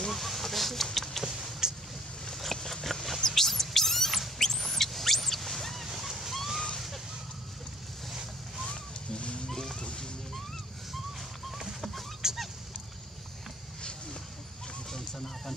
ini apa sih sanapan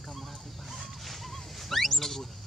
kamera apa?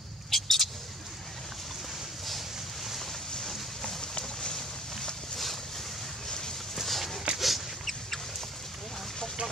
Kok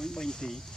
main bayi sih?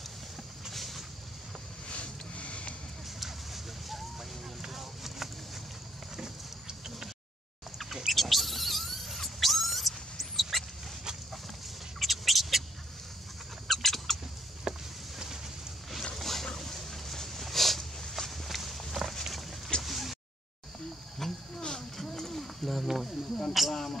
Nah, mau. kan lama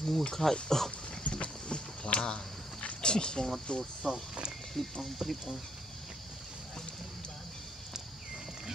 Mùi khai. Là. Con tôi sao? Clip on, clip on.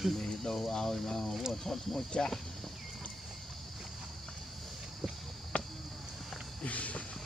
mì đồ ao mà vừa thoát môi cha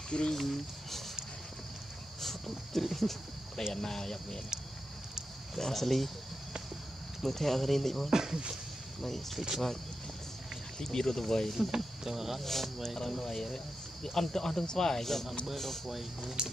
Kiri. តែ អស់សាលីមើលថែអស់សាលីតិចមកមកស្វិចស្វាយទីពីរត់ទៅវៃចាំអត់វៃអត់វៃគឺអត់ទៅអស់ទាំងស្វាយចាំអត់មើលដល់វៃ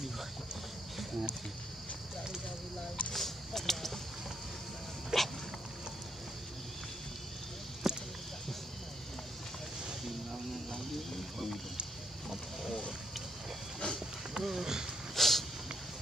ពីវៃ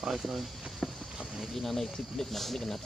អត់ទៅ gina na tik dik na dik na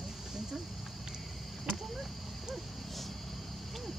Hãy subscribe cho kênh Ghiền Mì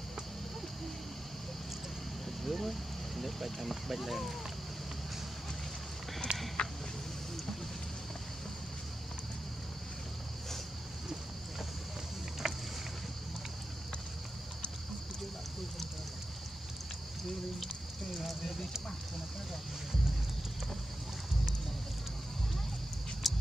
Gõ Để không bỏ lỡ những video hấp dẫn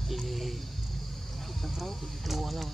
thì nó nấu cũng chua lắm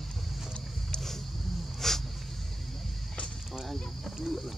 thôi. Anh lựa rồi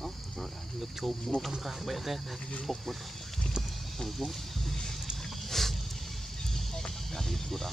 đó rồi anh ngập chùm một trăm gram bẹ tên này phục mất bút đã đi của đã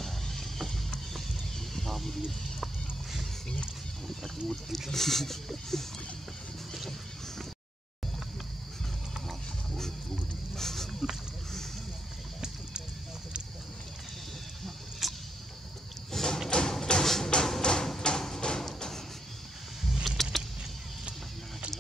sao mà đi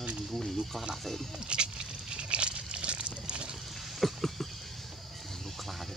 យូរនេះយូរខ្លាដាក់ស្អីយូរខ្លាទេ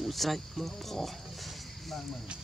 អូស្រេចមកផោបានមើល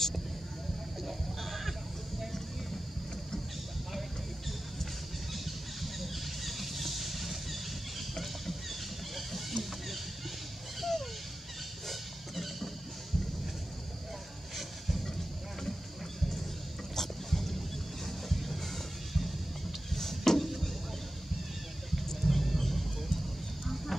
Just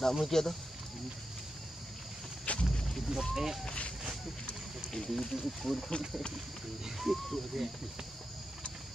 đợi mua kia thôi đi đi đi cuốn không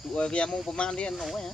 tụi về mua bơm ăn đi ăn nổi hả?